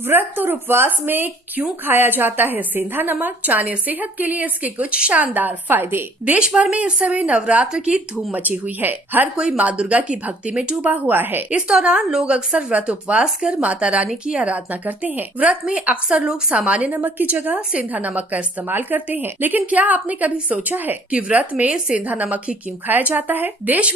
व्रत और उपवास में क्यों खाया जाता है सेंधा नमक? जाने सेहत के लिए इसके कुछ शानदार फ़ायदे। देश भर में इस समय नवरात्र की धूम मची हुई है। हर कोई माँ दुर्गा की भक्ति में डूबा हुआ है। इस दौरान लोग अक्सर व्रत उपवास कर माता रानी की आराधना करते हैं। व्रत में अक्सर लोग सामान्य नमक की जगह सेंधा नमक का इस्तेमाल करते हैं। लेकिन क्या आपने कभी सोचा है की व्रत में सेंधा नमक ही क्यूँ खाया जाता है? देश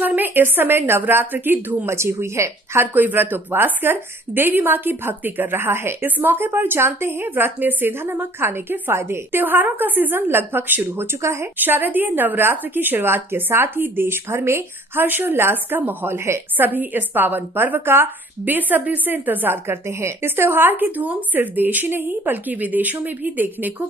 भर में इस समय नवरात्र की धूम मची हुई है। हर कोई व्रत उपवास कर देवी माँ की भक्ति कर रहा है। इस मौके पर जानते हैं व्रत में सेंधा नमक खाने के फ़ायदे। त्योहारों का सीज़न लगभग शुरू हो चुका है। शारदीय नवरात्र की शुरुआत के साथ ही देश भर में हर्षोल्लास का माहौल है। सभी इस पावन पर्व का बेसब्री से इंतज़ार करते हैं। इस त्योहार की धूम सिर्फ़ देश ही नहीं, बल्कि विदेशों में भी देखने को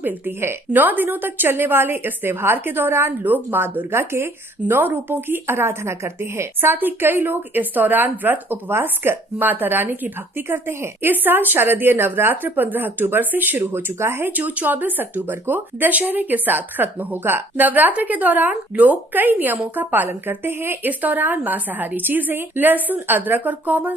मिलती है। नौ दिनों तक चलने वाले इस त्योहार के दौरान लोग माँ दुर्गा के नौ रूपों की आराधना करते हैं। साथ ही कई लोग इस दौरान व्रत उपवास कर माता रानी की भक्ति करते हैं। इस साल शारदीय नवरात्र 15 अक्टूबर से शुरू हो चुका है, जो 24 अक्टूबर को दशहरे के साथ खत्म होगा। नवरात्र के दौरान लोग कई नियमों का पालन करते हैं। इस दौरान मांसाहारी चीज़ें, लहसुन, अदरक और कॉमन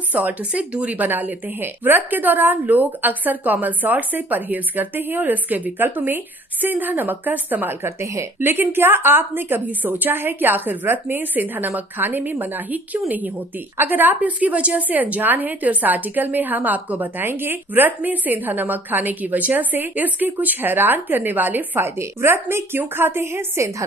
सॉल्ट से दूरी बना लेते हैं। व्रत के दौरान लोग अक्सर कॉमन सॉल्ट से परहेज करते हैं और इसके विकल्प में सेंधा नमक का इस्तेमाल करते हैं। लेकिन क्या आपने कभी सोचा है कि आखिर व्रत में सेंधा नमक खाने में मनाही क्यों नहीं होती? अगर आप इसकी वजह से अनजान हैं तो इस आर्टिकल में हम आपको बताएँगे, व्रत में सेंधा नमक खाने की वजह से इसके कुछ हैरान करने वाले फ़ायदे। व्रत में क्यों खाते हैं सेंधा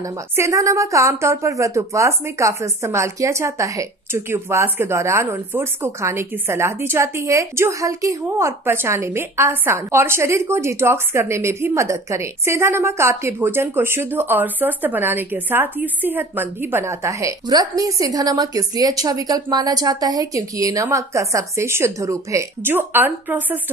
नमक? सेंधा नमक आमतौर पर व्रत उपवास में काफ़ी इस्तेमाल किया जाता है। चूँकि उपवास के दौरान उन फूड्स को खाने की सलाह दी जाती है, जो हल्के हों और पचाने में आसान, और शरीर को डिटॉक्स करने में भी मदद करें। सेंधा नमक आपके भोजन को शुद्ध और स्वस्थ बनाने के साथ ही सेहतमंद भी बनाता है। व्रत में सेंधा नमक इसलिए अच्छा विकल्प माना जाता है, क्योंकि ये नमक का सबसे शुद्ध रूप है, जो अनप्रोसेस्ड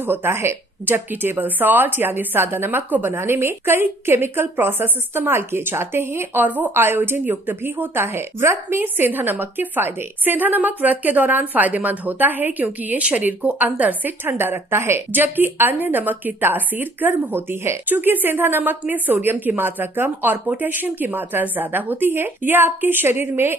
होता है। जबकि टेबल सॉल्ट यानी सादा नमक को बनाने में कई केमिकल प्रोसेस इस्तेमाल किए जाते हैं और वो आयोजन युक्त भी होता है। व्रत में सेंधा नमक के फ़ायदे। सेंधा नमक व्रत के दौरान फ़ायदेमंद होता है क्योंकि ये शरीर को अंदर से ठंडा रखता है, जबकि अन्य नमक की तासीर गर्म होती है। चूँकि सेंधा नमक में सोडियम की मात्रा कम और पोटेशियम की मात्रा ज़्यादा होती है, यह आपके शरीर में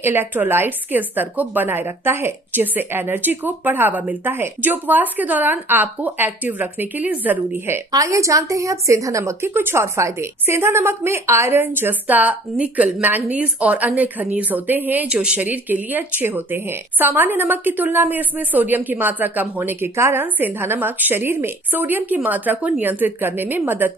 इलेक्ट्रोलाइट्स के स्तर को बनाए रखता है, जिससे एनर्जी को बढ़ावा मिलता है। जो उपवास के दौरान आपको एक्टिव रखने के लिए ज़रूरी है। आइए जानते हैं अब सेंधा नमक के कुछ और फ़ायदे। सेंधा नमक में आयरन, जस्ता, निकल, मैंगनीज और अन्य खनिज होते हैं जो शरीर के लिए अच्छे होते हैं। सामान्य नमक की तुलना में इसमें सोडियम की मात्रा कम होने के कारण सेंधा नमक शरीर में सोडियम की मात्रा को नियंत्रित करने में मदद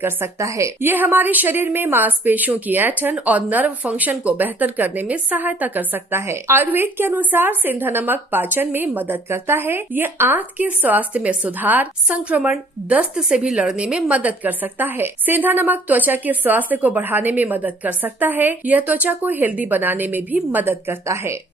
कर सकता है। ये हमारे शरीर में मांसपेशियों की ऐठन और नर्व फ़ंक्शन को बेहतर करने में सहायता कर सकता है। आयुर्वेद के अनुसार सेंधा नमक पाचन में मदद करता है। ये आंत के स्वास्थ्य में सुधार, संक्रमण, दस्त दस्त से भी लड़ने में मदद कर सकता है। सेंधा नमक त्वचा के स्वास्थ्य को बढ़ाने में मदद कर सकता है। यह त्वचा को हेल्दी बनाने में भी मदद करता है।